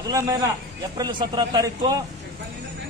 अगला महीना अप्रैल सत्रह तारीख को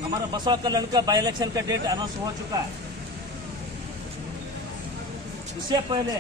हमारा बसवा कल्याण का बाई इलेक्शन का डेट अनाउंस हो चुका है। इससे पहले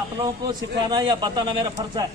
आप लोगों को सिखाना या बताना मेरा फ़र्ज़ है।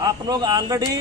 आप लोग ऑलरेडी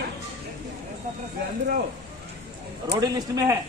रोडी लिस्ट में है।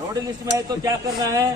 रोडी लिस्ट में है तो क्या करना है?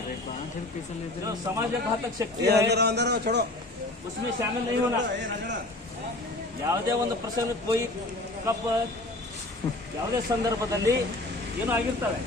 जो समाज घातक शक्ति है उसमें शामिल नहीं होना। ಯಾವುದೇ ಒಂದು ಪ್ರಸಂಗಕ್ಕೆ ಹೋಗಿ ಕಪ್ ಯಾವುದೇ ಸಂದರ್ಭದಲ್ಲಿ ಏನೋ ಆಗಿರ್ತವೆ.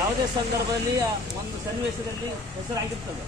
ಯಾವುದೇ ಸಂದರ್ಭದಲ್ಲಿ ಒಂದು ಸನ್ನಿವೇಶದಲ್ಲಿ ಹೆಸರಾಗಿರ್ತದೆ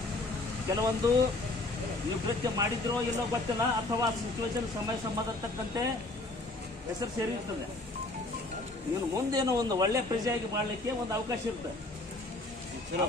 ಕೆಲವೊಂದು ನಿವೃತ್ತಿ ಮಾಡಿದ್ರೋ ಇಲ್ಲೋ ಗೊತ್ತಿಲ್ಲ, ಅಥವಾ ಸಿಚುವೇಶನ್ ಸಮಯ ಸಂಬಂಧ ತಕ್ಕಂತೆ ಹೆಸರು ಸೇರಿರ್ತದೆ. ನೀನು ಮುಂದೇನೋ ಒಂದು ಒಳ್ಳೆ ಪ್ರಜೆಯಾಗಿ ಮಾಡಲಿಕ್ಕೆ ಒಂದು ಅವಕಾಶ ಇರ್ತದೆ.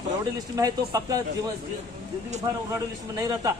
रोडी लिस्ट में है तो पक्का जीवन जी- जिंदगी भर रोडी लिस्ट में नहीं रहता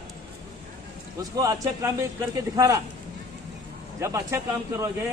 उसको अच्छे काम भी करके दिखाना जब अच्छा काम करोगे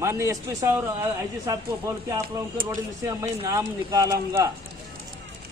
माननीय एस पी साहब और आई जी साहब को बोल के आप लोगों के रोडी लिस्ट से मैं नाम निकालूंगा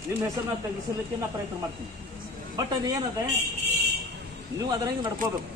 ನಿಮ್ಮ ಹೆಸರನ್ನ ತೆಗೆಸಲಿಕ್ಕೆ ನಾ ಪ್ರಯತ್ನ ಮಾಡ್ತೀನಿ ಬಟ್ ಅದು ಏನದೆ ನೀವು ಅದರಂಗೆ ನಡ್ಕೋಬೇಕು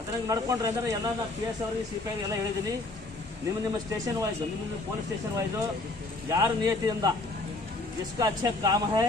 ಅದ್ರಂಗೆ ನಡ್ಕೊಂಡ್ರೆ ಅಂದ್ರೆ ಎಲ್ಲ ನಾ ಪಿ ಎಸ್ ಅವರಿಗೆ ಸಿ ಪಿ ಐ ಎಲ್ಲ ಹೇಳಿದ್ದೀನಿ ನಿಮ್ಮ ನಿಮ್ಮ ಸ್ಟೇಷನ್ ವೈಸ್ ನಿಮ್ಮ ನಿಮ್ಮ ಪೊಲೀಸ್ ಸ್ಟೇಷನ್ ವೈಸು ಯಾರ ನಿಯತಿಯಿಂದ जिसका अच्छा काम है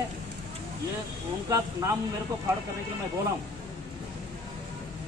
ये उनका नाम मेरे को फाड़ करने के लिए मैं बोला हूँ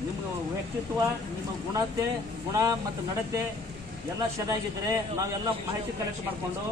ನಿಮ್ಮ ವ್ಯಕ್ತಿತ್ವ ನಿಮ್ಮ ಗುಣತೆ ಗುಣ ಮತ್ತು ನಡತೆ ಎಲ್ಲ ಚೆನ್ನಾಗಿದ್ರೆ ನಾವೆಲ್ಲ ಮಾಹಿತಿ ಕಲೆಕ್ಟ್ ಮಾಡಿಕೊಂಡು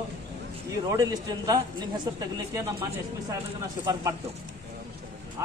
ಈ ರೋಡಿ ಲಿಸ್ಟಿಂದ ನಿಮ್ಮ ಹೆಸರು ತೆಗಲಿಕ್ಕೆ ನಮ್ಮ ಮಾನ್ಯ ಎಸ್ ಪಿ ಸಾಹೇಬ್ರಿಗೆ ನಾವು ಶಿಫಾರಸು ಮಾಡ್ತೇವೆ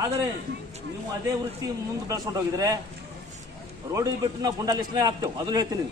ಆದರೆ ನೀವು ಅದೇ ವೃತ್ತಿ ಮುಂದೆ ಬೆಳೆಸ್ಕೊಂಡು ಹೋಗಿದ್ರೆ ರೋಡಿ ಬಿಟ್ಟು ನಾವು ಗುಂಡಾ ಲಿಸ್ಟ್ನೇ ಹಾಕ್ತೇವೆ ಅದನ್ನು ಹೇಳ್ತೀನಿ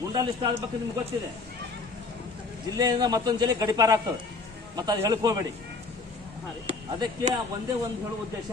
ಗುಂಡಾ ಇಷ್ಟ ಆಗ್ಬೇಕು ನಿಮ್ಗೆ ಗೊತ್ತಿದೆ. ಜಿಲ್ಲೆಯಿಂದ ಮತ್ತೊಂದು ಜಿಲ್ಲೆ ಗಡಿಪಾರ ಆಗ್ತದೆ. ಮತ್ತೆ ಅದು ಹೇಳ್ಕೋಬೇಡಿ ಅದಕ್ಕೆ ಒಂದೇ ಒಂದು ಹೇಳುವ ಉದ್ದೇಶ,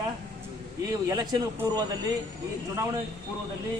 ಈ ಎಲೆಕ್ಷನ್ ಪೂರ್ವದಲ್ಲಿ, ಈ ಚುನಾವಣೆ ಪೂರ್ವದಲ್ಲಿ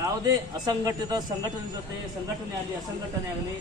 ಯಾವುದೇ ಅಸಂಘಟಿತ ಸಂಘಟನೆ ಜೊತೆ, ಸಂಘಟನೆ ಆಗಲಿ, ಅಸಂಘಟನೆ ಆಗಲಿ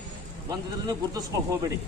ಒಂದು ಇದನ್ನು ಗುರುತಿಸ್ಕೊಂಡು ಹೋಗಬೇಡಿ.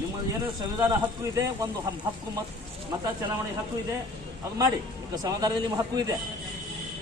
ನಿಮ್ಮ ಏನು ಸಂವಿಧಾನ ಹಕ್ಕು ಇದೆ, ಒಂದು ಹಕ್ಕು ಮತ್ ಮತ ಚುನಾವಣೆ ಹಕ್ಕು ಇದೆ, ಅದು ಮಾಡಿ. ಸಂವಿಧಾನದಲ್ಲಿ ನಿಮ್ಮ ಹಕ್ಕು ಇದೆ.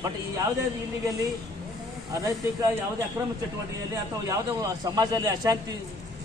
ಬಟ್ ಈ ಯಾವುದೇ ಇಲ್ಲಿಗಲ್ಲಿ ಅನೈತಿಕ ಯಾವುದೇ ಅಕ್ರಮ ಚಟುವಟಿಕೆಯಲ್ಲಿ ಅಥವಾ ಯಾವುದೇ ಸಮಾಜದಲ್ಲಿ ಅಶಾಂತಿ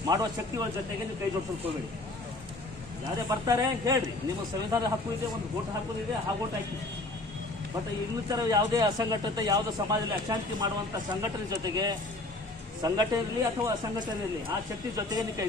ಮಾಡುವ ಶಕ್ತಿಗಳ ಜೊತೆಗೆ ನೀವು ಕೈ ಯಾರೇ ಬರ್ತಾರೆ ಹೇಳ್ರಿ. ನಿಮ್ಮ ಸಂವಿಧಾನ ಹಕ್ಕು ಇದೆ, ಒಂದು ಓಟ್ ಹಾಕೋದಿದೆ ಆ ಓಟ್ ಹಾಕಿ. ಬಟ್ ಇನ್ನಿತರ ಯಾವುದೇ ಅಸಂಘಟಿತ, ಯಾವುದೇ ಸಮಾಜದಲ್ಲಿ ಅಶಾಂತಿ ಮಾಡುವಂತ ಸಂಘಟನೆ ಜೊತೆಗೆ ಸಂಘಟನೆ ಇರಲಿ ಅಥವಾ ಅಸಂಘಟನೆ ಇರಲಿ ಆ ಶಕ್ತಿ ಜೊತೆಗೆ ನೀವು ಕೈ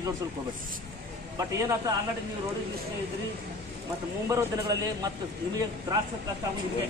ಬಟ್ ಏನಾಗ್ತದೆ ಆಲ್ರೆಡಿ ನೀವು ರೋಡಿಗೆ ಮತ್ತು ಮುಂಬರುವ ದಿನಗಳಲ್ಲಿ ಮತ್ತು ನಿಮಗೆ ತ್ರಾಸ ಕಷ್ಟ ನಿಮಗೆ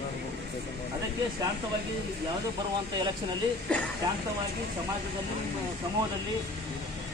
ಅದಕ್ಕೆ ಶಾಂತವಾಗಿ ಯಾವುದೇ ಬರುವಂಥ ಎಲೆಕ್ಷನಲ್ಲಿ ಶಾಂತವಾಗಿ ಸಮಾಜದಲ್ಲಿ, ಸಮೂಹದಲ್ಲಿ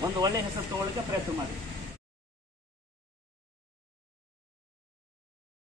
ಒಂದು ಒಳ್ಳೆಯ ಹೆಸರು ತಗೊಳ್ಳೋಕ್ಕೆ ಪ್ರಯತ್ನ ಮಾಡಿ.